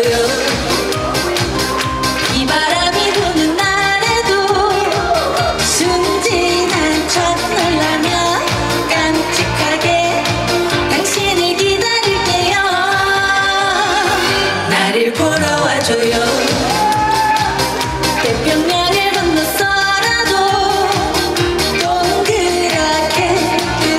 불어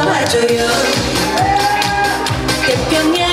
나를 보러 와줘요. 태평양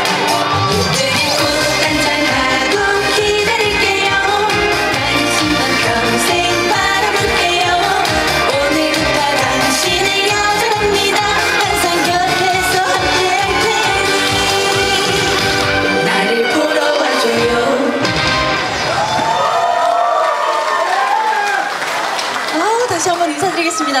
인사드리겠습니다.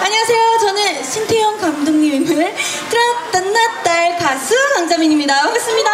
안녕하세요. 저는 신태영 감독님을 트라탄나딸 가수 강자민입니다. 반갑습니다.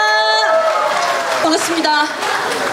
반갑습니다.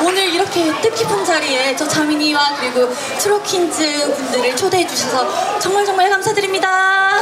오늘 이렇게 뜻깊은 자리에 저 자민이와 그리고 트로킨즈 분들을 초대해 주셔서 정말 정말 감사드립니다.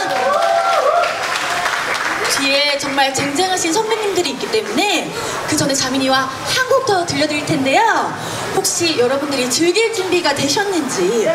뒤에 정말 쟁쟁하신 선배님들이 있기 때문에 그 전에 자민이와 한 곡 더 들려드릴 텐데요. 혹시 여러분들이 즐길 준비가 되셨는지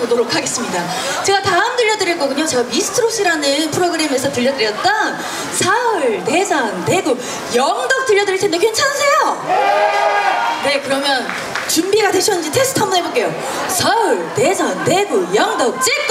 해보도록 하겠습니다. 제가 다음 들려드릴 거군요. 제가 미스트롯이라는 프로그램에서 들려드렸던 서울, 대전, 대구, 영덕 들려드릴 텐데 괜찮으세요? 네, 그러면 준비가 되셨는지 테스트 한번 해볼게요. 서울, 대전, 대구, 영덕 찍고!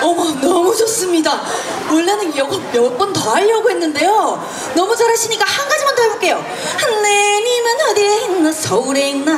어머 너무 좋습니다. 원래는 이거 몇 번 더 하려고 했는데요. 너무 잘하시니까 한 가지만 더 해볼게요. 하느님은 어디에 있나 서울에 있나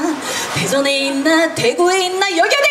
대전에 있나 대구에 있나 여기 어디?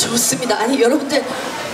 좋습니다. 아니 여러분들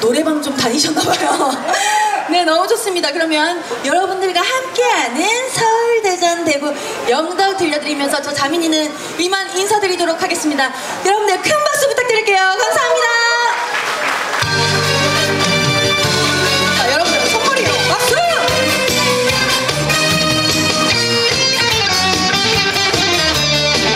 노래방 좀 다니셨나봐요. 네 너무 좋습니다. 그러면 여러분들과 함께하는 서울 대전 대구 영덕 들려드리면서 저 자민이는 이만 인사드리도록 하겠습니다. 여러분들 큰 박수 부탁드릴게요. 감사합니다.